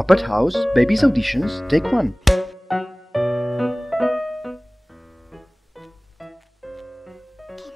Puppet House Babies Auditions, take one. Can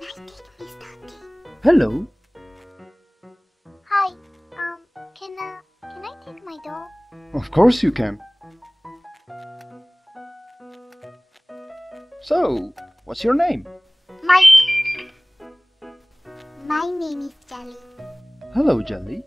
I take Miss Dottie? Hello. Hi. Um, can uh, can I take my doll? Of course you can. So, what's your name? My My name is Jelly. Hello, Jelly.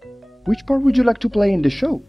Which part would you like to play in the show?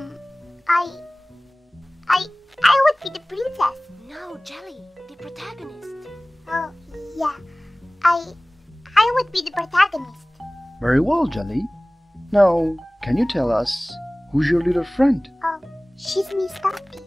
I um I I I would be the princess. No, Jelly, the protagonist. Oh yeah. I I would be the protagonist. Very well, Jelly. Now, can you tell us who's your little friend? Oh, she's Miss Dottie.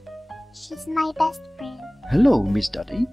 She's my best friend. Hello, Miss Dottie.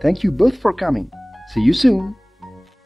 Thank you both for coming. See you soon.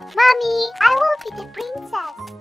Mommy, I will be the princess.